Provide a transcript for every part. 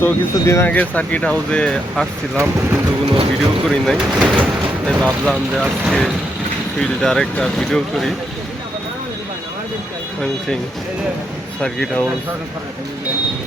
তো কিছুদিন আগে সার্কিট হাউসে আসছিলাম, কিন্তু কোনো ভিডিও করি নাই। তাই ভাবলাম যে আজকে ফিল্ডে একটা ভিডিও করি। সার্কিট হাউস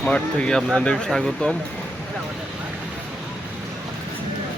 মাঠ থেকে আপনাদের স্বাগতম।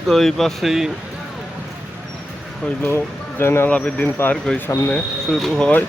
তো এই পাশেই হইল জয়নাল আবেদিন পার্ক, ওই সামনে শুরু হয়।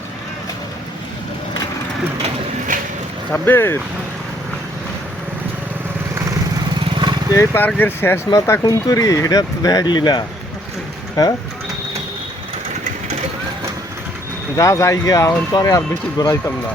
এই পার্কের শেষ মাথা কুন্তুরি এটা তো দেখলি না। হ্যাঁ? যা যাই গিয়া এখন তো আর বেশি ঘোরাইতাম না।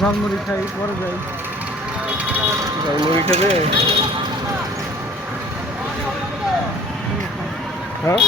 ঝালমুড়ি খাই পরে যাই। মুড়ি খেতে? হ্যাঁ?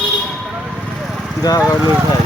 যা খাই।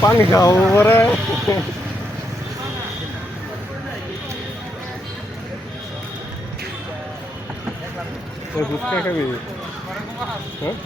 পানি খাও পরে। ওই ফুচকা খাবি? হ্যাঁ?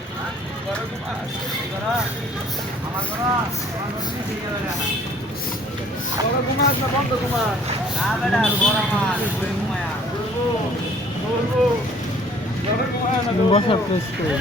বসার প্লেস করে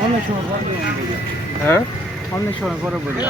অনেক সময় হ্যাঁ? অনেক সময় পরে বলি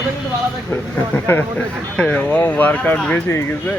ও ওয়ার্কআউট বেশি হয়ে গেছে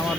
আমার